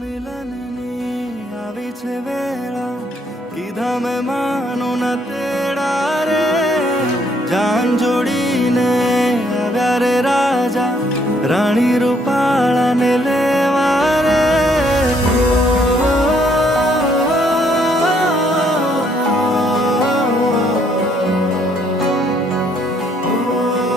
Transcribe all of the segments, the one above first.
મિલનની આવી છે વેળા. કીધા મેં, માનો ના તેડા રે. જાન જોડીને આવ્યા રે રાજા. રાણી રૂપાળાને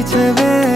આવી છે